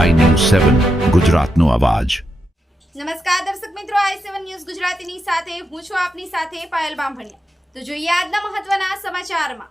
સેવન ગુજરાતનો અવાજ. નમસ્કાર દર્શક મિત્રો આઈ સેવન ન્યૂઝ ગુજરાતીની સાથે હું છું આપની સાથે પાયલ બામભણિયા. તો જોઈએ આજના મહત્વના સમાચારમાં.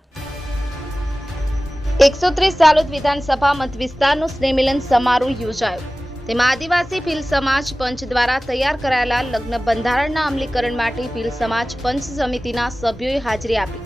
એકસો ત્રીસ સાલોદ વિધાનસભા મત વિસ્તારનું સ્નેહમિલન સમારોહ યોજાયો. તેમાં આદિવાસી ભીલ સમાજ પંચ દ્વારા તૈયાર કરાયેલા લગ્ન બંધારણના અમલીકરણ માટે ભીલ સમાજ પંચ સમિતિના સભ્યોએ હાજરી આપી.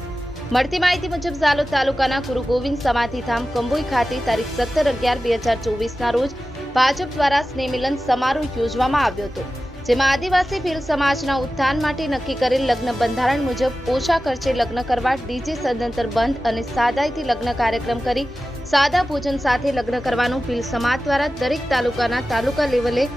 મળતી માહિતી મુજબ ઝાલોદ તાલુકાના ગુરુ ગોવિંદ સમાધિધામ કંબોઈ ખાતે તારીખ સત્તર અગિયાર બે હજાર ચોવીસના રોજ ભાજપ દ્વારા સ્નેહમિલન સમારોહ યોજવામાં આવ્યો હતો, જેમાં આદિવાસી ભીલ સમાજના ઉત્થાન માટે નક્કી કરેલ લગ્ન બંધારણ મુજબ ઓછા ખર્ચે લગ્ન કરવા ડીજે સદંતર બંધ અને સાદાઈથી લગ્ન કાર્યક્રમ કરી સાદા ભોજન સાથે લગ્ન કરવાનું ભીલ સમાજ દ્વારા દરેક તાલુકાના તાલુકા લેવલે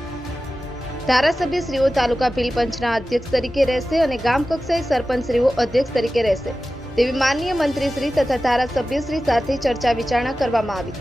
ધારાસભ્યશ્રીઓ તાલુકા ભીલ પંચના અધ્યક્ષ તરીકે રહેશે અને ગામ કક્ષાએ સરપંચશ્રીઓ અધ્યક્ષ તરીકે રહેશે. તેવી માનનીય મંત્રીશ્રી તથા ધારાસભ્યશ્રી સાથે ચર્ચા વિચારણા કરવામાં આવી.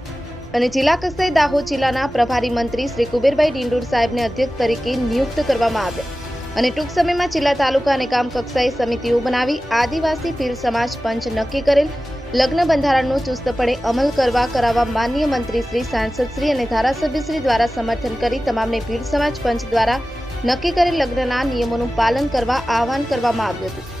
અને જિલ્લા કક્ષાએ દાહોદ જિલ્લાના પ્રભારી મંત્રી શ્રી કુબેરભાઈ ડિંડોર સાહેબને અધ્યક્ષ તરીકે નિયુક્ત કરવામાં આવ્યા. અને ટૂંક સમયમાં જિલ્લા તાલુકા અને ગામ કક્ષાએ સમિતિઓ બનાવી આદિવાસી ભીલ સમાજ પંચ નક્કી કરેલ લગ્ન બંધારણનો ચુસ્તપણે અમલ કરવા કરાવવા માનનીય મંત્રીશ્રી, સાંસદશ્રી અને ધારાસભ્યશ્રી દ્વારા સમર્થન કરી તમામને ભીલ સમાજ પંચ દ્વારા નક્કી કરેલ લગ્નના નિયમોનું પાલન કરવા આહવાન કરવામાં આવ્યું હતું.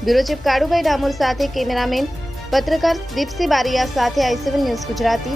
બ્યુરો ચીફ કાળુભાઈ ડામોર સાથે કેમેરામેન પત્રકાર દીપસિંહ બારિયા સાથે આઈસીવન ન્યૂઝ ગુજરાતી